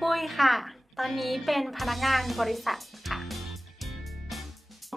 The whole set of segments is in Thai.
ปุ้ยค่ะ ตอนนี้เป็นพนักงานบริษัทค่ะ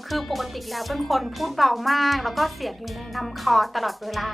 คือปกติแล้วเป็นคนพูดเบามาก แล้วก็เสียงอยู่ในลำคอตลอดเวลา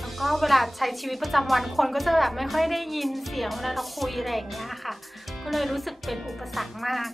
แล้วก็เวลาใช้ชีวิตประจำวันคนก็จะแบบไม่ค่อยได้ยินเสียงเวลาเราคุยอะไรอย่างเงี้ยค่ะ ก็เลยรู้สึกเป็นอุปสรรคมาก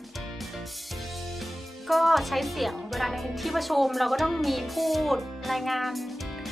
ก็ใช้เสียงเวลาในที่ประชุมเราก็ต้องมีพูดรายงาน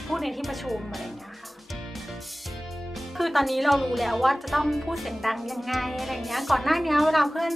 พูดในที่ประชุมอะไรอย่างเงี้ยค่ะ คือตอนนี้เรารู้แล้วว่าจะต้องพูดเสียงดังยังไงอะไรเงี้ย ก่อนหน้านี้เวลาเพื่อน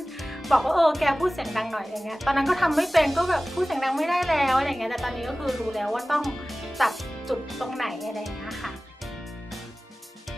บอกว่าเออแกพูดเสียงดังหน่อยอะไรเงี้ย ตอนนั้นก็ทำไม่เป็นก็แบบพูดเสียงดังไม่ได้แล้วอะไรเงี้ย แต่ตอนนี้ก็คือรู้แล้วว่าต้องจับจุดตรงไหนอะไรเงี้ยค่ะ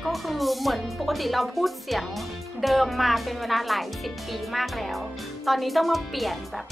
ก็คือเหมือนปกติเราพูดเสียงเดิมมาเป็นเวลาหลายสิบปีมากแล้ว ตอนนี้ต้องมาเปลี่ยนแบบ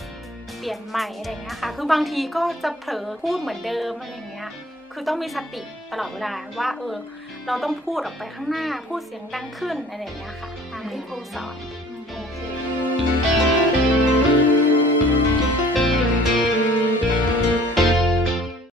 เปลี่ยนใหม่อะไรเงี้ยค่ะ คือบางทีก็จะเผลอพูดเหมือนเดิมอะไรเงี้ย คือต้องมีสติตลอดเวลาว่าเออ เราต้องพูดออกไปข้างหน้า พูดเสียงดังขึ้นอะไรเงี้ยค่ะตามที่ครูสอน